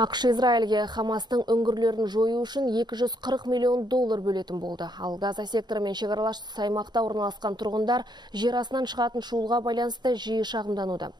ақш израильге хамастың үңгірлерін жою үшін 240 миллион доллар бөлетін болды. Ал газа секторымен шекаралас аймақта орналасқан тұрғындар жер астынан шығатын шуылға байланысты жиі шағымдануда.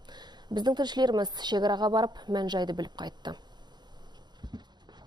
Біздің тілшілеріміз шекараға барып мән жайды біліп қайтты.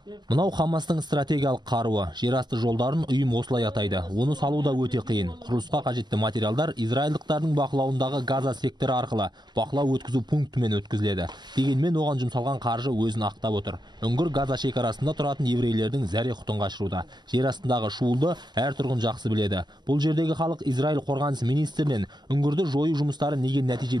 Мынау хамастың стратегиялық қаруы. Жерасты жолдарын ұйым осылай атайды. Оны салу да өте қиын. Құрылысқа қажетті материалдар израильдықтардың бақылауындағы газа секторы арқылы бақылау өткізу пунктімен өткізіледі. Дегенмен оған жұмсалған қаржы өзін ақтап отыр. Үңгір газа шекарасында тұратын еврейлердің зәре құтын қашыруда жер астындағы шуылды әр тұрғын жақсы біледі. Бұл жердегі халық израиль қорғаныс министрінен үңгірді жою жұмыстары неге нәтиже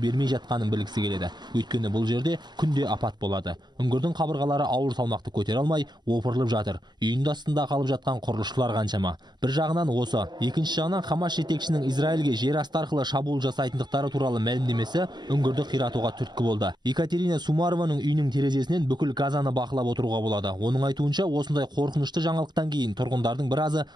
бермей жатқанын білгісі келеді. Өйткені бұл жерде күнде апат болады. Үңгірдің қабырғалары ауыр салмақты көтере алмай опырылып жатыр. Үйінді астында қалып жатқан құрылысшылар қаншама. Бір жағынан осы. Екінші жағынан хамас жетекшінің израильге жер асты арқылы шабуыл жасайтындықтары туралы мәлімдемесі үңгірді қиратуға түрткі болды. Екатерина сумарованың үйінің терезесінен бүкіл газаны бақылап отыруға болады. Оның айтуынша осындай қорқынышты жаңалықтан кейін тұрғындардың біразы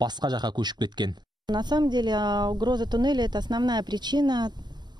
басқа жаққа көшіп кеткен. На самом деле угроза туннеля это основная причина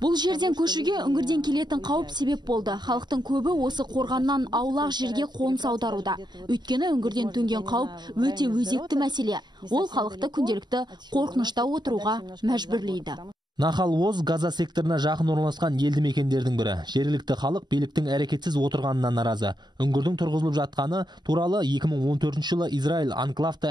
бұл жерден көшуге үңгірден келетін қауіп себеп болды. Халықтың көбі осы қорғаннан аулақ жерге қоныс аударуда өйткені үңгірден төнген қауіп өте өзекті мәселе. Ол халықты күнделікті қорқынышта отыруға мәжбүрлейді. Нахал оз газа секторына жақын орналасқан елді мекендердің бірі. Жергілікті халық биліктің әрекетсіз отырғанына наразы. Үңгірдің тұрғызылып жатқаны туралы 2014 жылы израиль анклавты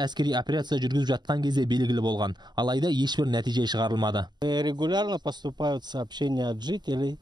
әскери операция жүргізіп жатқан кезде белгілі болған. Алайда ешбір нәтиже шығарылмады. Регулярно поступают сообщения от жителей.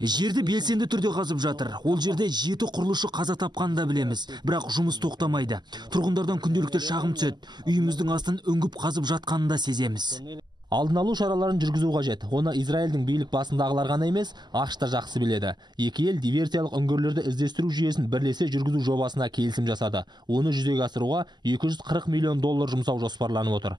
Жерді белсенді түрде қазып жатыр. Ол жерде жеті құрылысшы қаза тапқанын да білеміз. Бірақ жұмыс тоқтамайды. Тұрғындардан күнделікті шағым түседі. Үйіміздің астын үңгіп қазып жатқанын да сеземіз. Алдын алу шараларын жүргізу қажет. Оны израильдің билік басындағылар ғана емес ақш та жақсы біледі. Екі ел диверсиялық үңгірлерді іздестіру жүйесін бірлесе жүргізу жобасына келісім жасады. Оны жүзеге асыруға 240 миллион доллар жұмсау жоспарланып отыр.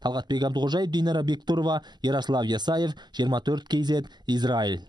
Талғатбек әбдіқожаев динара бектұрова ярослав ясаев 24 kz израиль.